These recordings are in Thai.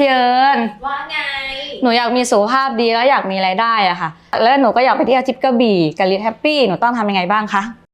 พี่เอิญว่าไง หนูอยากมีสุขภาพดีแล้วอยากมีรายได้อะค่ะ แล้วหนูก็อยากไปเที่ยวทริปกระบี่กับลิทแฮปปี้ หนูต้องทำยังไงบ้างคะอ่า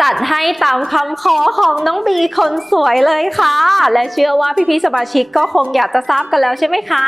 จัดให้ตามคำขอของน้องบีคนสวยเลยค่ะ และเชื่อว่าพี่ๆสมาชิกก็คงอยากจะทราบกันแล้วใช่ไหมคะ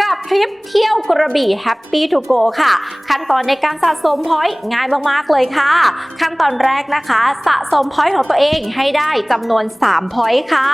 กับทริปเที่ยวกระบี่แ Happy to go ค่ะ ขั้นตอนในการสะสมพอยต์ง่ายมากๆเลยค่ะ ขั้นตอนแรกนะคะ สะสมพอยต์ของตัวเองให้ได้จำนวน3พอยต์ค่ะ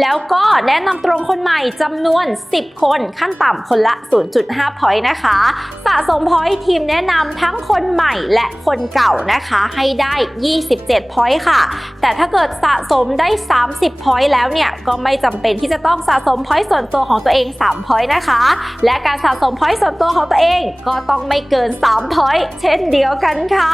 แล้วก็แนะนำตรงคนใหม่จำนวน 10 คนขั้นต่ำคนละ 0.5พอยต์นะคะ สะสมพอยต์ทีมแนะนำทั้งคนใหม่และคนเก่านะคะให้ได้ 20 7 point ค่ะ แต่ถ้าเกิดสะสมได้ 30 point แล้วเนี่ย ก็ไม่จำเป็นที่จะต้องสะสม point ส่วนตัวของตัวเอง 3 point นะคะ และการสะสม point ส่วนตัวของตัวเอง ก็ต้องไม่เกิน 3 point เช่นเดียวกันค่ะ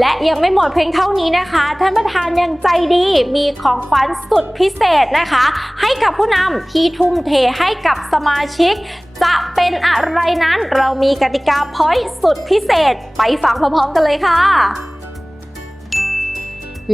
และยังไม่หมดเพียงเท่านี้นะคะ ท่านประธานยังใจดีมีของขวัญสุดพิเศษนะคะ ให้กับผู้นำที่ทุ่มเทให้กับสมาชิกจะเป็นอะไรนั้นเรามีกติกาพอยต์สุดพิเศษ ไปฟังพร้อมๆกันเลยค่ะ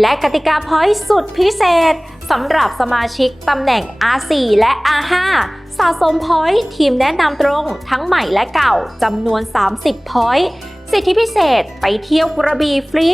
และกติกาพอยต์สุดพิเศษสำหรับสมาชิกตำแหน่ง R4 และ R5 สะสมพอยต์ทีมแนะนำตรงทั้งใหม่และเก่าจำนวน 30 พอยต์สิทธิพิเศษไปเที่ยวกระบี่ฟรี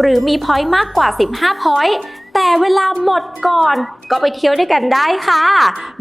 หรือมีพอยต์มากกว่า 15 พอยต์ แต่เวลาหมดก่อนก็ไปเที่ยวด้วยกันได้ค่ะ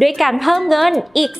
ด้วยการเพิ่มเงินอีก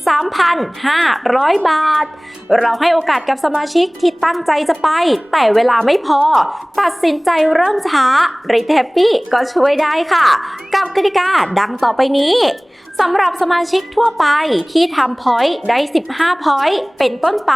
3,500 บาท เราให้โอกาสกับสมาชิกที่ตั้งใจจะไป แต่เวลาไม่พอ ตัดสินใจเริ่มช้าริทแฮปปี้ก็ช่วยได้ค่ะ กับกติกาดังต่อไปนี้สำหรับสมาชิกทั่วไปที่ทำพอยต์ได้ 15พอยต์เป็นต้นไป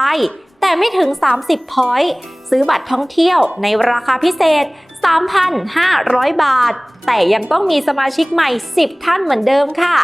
แต่ไม่ถึง 30พอยต์ซื้อบัตรท่องเที่ยวในราคาพิเศษ 3,500 บาท แต่ยังต้องมีสมาชิกใหม่ 10 ท่านเหมือนเดิมค่ะ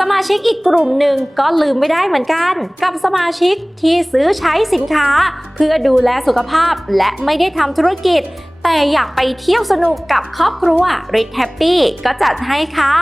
สมาชิกอีกกลุ่มหนึ่งก็ลืมไม่ได้เหมือนกัน กับสมาชิกที่ซื้อใช้สินค้า เพื่อดูแลสุขภาพและไม่ได้ทำธุรกิจ แต่อยากไปเที่ยวสนุกกับครอบครัว r i t Happy ก็จัดให้ค่ะ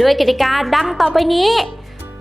ด้วยกติกาดังต่อไปนี้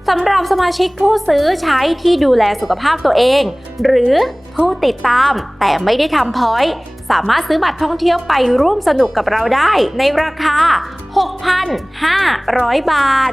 สำหรับสมาชิกผู้ซื้อใช้ที่ดูแลสุขภาพตัวเอง หรือผู้ติดตามแต่ไม่ได้ทำพอยต์สามารถซื้อบัตรท่องเที่ยวไปร่วมสนุกกับเราได้ในราคา 6,500 บาท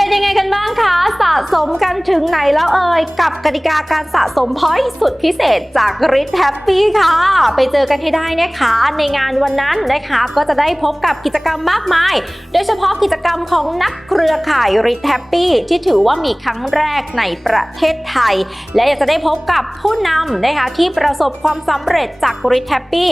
เป็นยังไงกันบ้างคะสะสมกันถึงไหนแล้วเอ่ยกับกติกาการสะสมพอยต์สุดพิเศษจาก r i t Happy ค่ะ ไปเจอกันให้ได้นะคะ ในงานวันนั้นนะคะ ก็จะได้พบกับกิจกรรมมากมาย โดยเฉพาะกิจกรรมของนักเครือข่าย r i t Happy ที่ถือว่ามีครั้งแรกในประเทศไทย และอยากจะได้พบกับผู้นำนะคะที่ประสบความสำเร็จจาก r i t Happy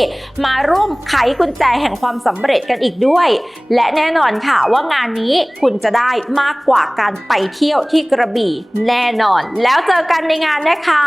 มาร่วมไขกุญแจแห่งความสำเร็จกันอีกด้วย และแน่นอนค่ะว่างานนี้คุณจะได้มากกว่าว่าการไปเที่ยวที่กระบี่แน่นอน แล้วเจอกันในงานนะคะ